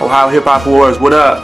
Ohio Hip Hop Awards. What up?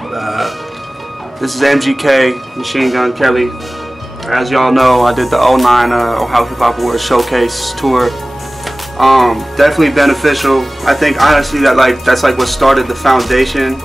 Uh, this is MGK, Machine Gun Kelly. As y'all know, I did the 09 uh, Ohio Hip Hop Awards showcase tour. Um, definitely beneficial. I think honestly that like that's like what started the foundation,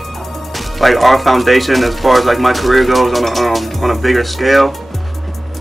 like our foundation as far as like my career goes on a um, on a bigger scale.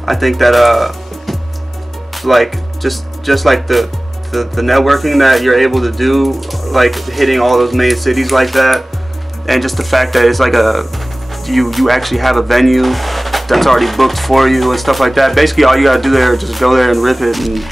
I think that uh, like just just like the the, the networking that you're able to do, like hitting all those main cities like that, and just the fact that it's like a you you actually have a venue that's already booked for you and stuff like that. Basically, all you gotta do there is just go there and rip it and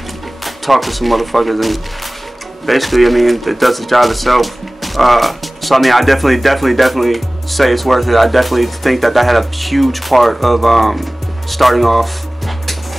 talk to some motherfuckers, and basically, I mean, it does the job itself. Uh, so I mean, I definitely, definitely, definitely say it's worth it. I definitely think that that had a huge part of um, starting off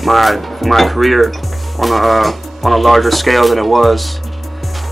my my career on a uh, on a larger scale than it was,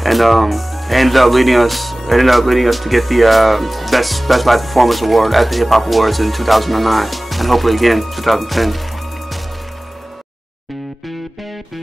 and um, ended up leading us ended up leading us to get the uh, best best live performance award at the Hip Hop Awards in 2009, and hopefully again 2010.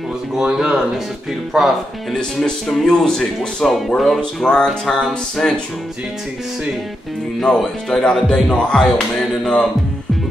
What's going on? This is Peter Prophet. And it's Mr. Music. What's up, world? It's Grind Time Central. GTC. You know it. Straight out of Dayton, Ohio, man. And um,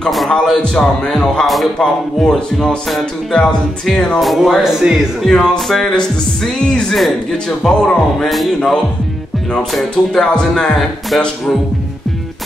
come and holler at y'all, man. Ohio Hip Hop Awards, you know what I'm saying? 2010 on Award season. You know what I'm saying? It's the season. Get your vote on, man. You know. You know what I'm saying? 2009, best group.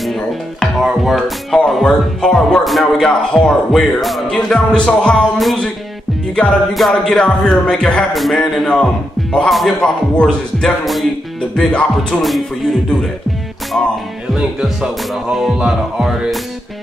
You know, Hard work. hard work, hard work. Now we got hardware. Uh, getting down with this Ohio music, you gotta you gotta get out here and make it happen, man. And um, Ohio Hip Hop Awards is definitely the big opportunity for you to do that. Um, It linked us up with a whole lot of artists, media,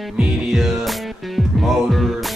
promoters,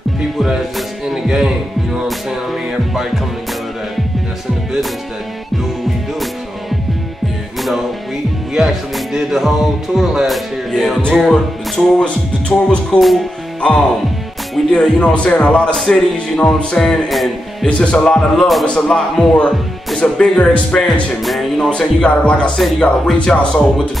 people that's just in the game. You know what I'm saying? I mean, everybody coming together that that's in the business that do what we do. So, yeah, you know, we we actually did the whole tour last year. Yeah, the there. tour, the tour was the tour was cool. Um, we did, you know what I'm saying, a lot of cities, you know what I'm saying, and it's just a lot of love. It's a lot more. It's a bigger expansion, man. You know what I'm saying. You gotta, like I said, you gotta reach out. So with the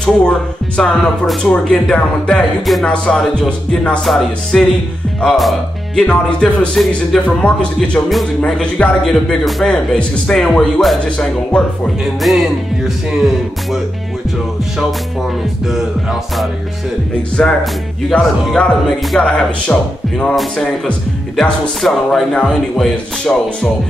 tour, signing up for the tour, getting down with that, you getting outside of just getting outside of your city, uh, getting all these different cities and different markets to get your music, man. Because you gotta get a bigger fan base. Cause staying where you at just ain't gonna work for you. And then you're seeing what what your show performance does outside of your city. Exactly. You gotta you gotta make you gotta have a show. You know what I'm saying? Because that's what's selling right now anyway is the show. So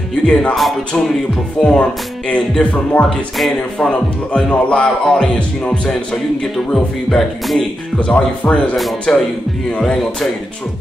you're getting an opportunity to perform in different markets and in front of you know a live audience. You know what I'm saying? So you can get the real feedback you need. Because all your friends ain't gonna tell you. You know they ain't gonna tell you the truth.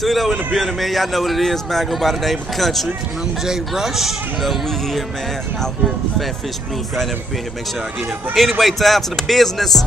Tudo in the building, man. Y'all know what it is, man. I go by the name of Country. And I'm Jay Rush. You know, we here, man. Out here at Fat Fish Blue. If y'all never been here, make sure I get here. But anyway, time to the business.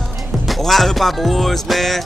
Ohio Hip Hop Awards, man.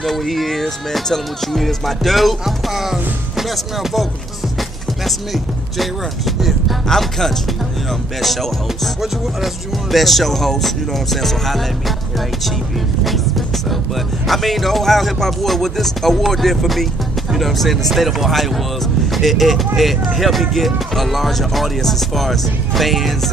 You know what he is, man. Tell him what you is, my dude. I'm uh, best male vocalist. That's me, Jay Rush. Yeah. I'm Country. You know, I'm best show host. What you? Oh, that's what you want. Best show host, you know what I'm saying? So holla at me. It ain't cheap either. You know? So, but I mean, the Ohio Hip Hop Award, what this award did for me, you know what I'm saying? The state of Ohio was, it, it, it helped me get a larger audience as far as fans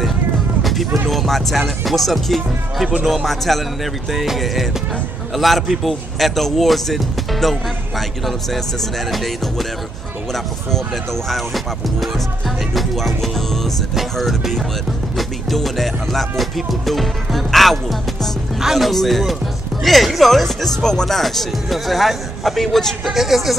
and people knowing my talent. What's up, Keith? People knowing my talent and everything. And, and a lot of people at the awards didn't know me. Like, you know what I'm saying? Cincinnati, Dayton, or whatever. But when I performed at the Ohio Hip Hop Awards, they knew who I was and they heard of me. But with me doing that, a lot more people knew who I was. You know I what I'm who you saying? Yeah, you know, this, this is 419 shit. You know what I'm saying? How, I mean, what you think? It's, it's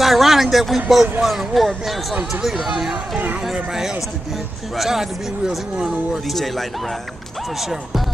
ironic that we both won an award being from Toledo. I mean, I, you know, I don't know everybody else that did. Right. Shout out to B Wheels, he won an award DJ too, Light the Ride. for sure.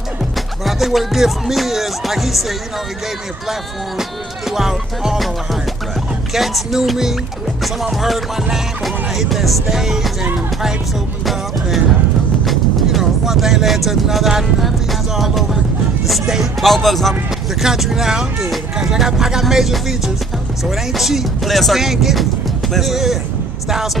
But I think what it did for me is, like he said, you know, it gave me a platform throughout all of Ohio. Cats knew me. Some of them heard my name, but when I hit that stage and the pipes opened up, and you know, one thing led to another. I did features all over the, the state, Both of us, homie. the country now. Yeah, the country. I got, I got major features, so it ain't cheap. Play a circle. can't get me. Play Yeah, circle. yeah. Styles P,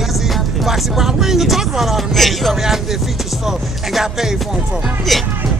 AZ, Foxy Brown. We ain't gonna talk about all them Yeah, names. you know. I mean, I did features for and got paid for them for. Yeah.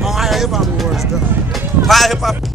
Ohio Hip Hop Awards, though. Hip Hop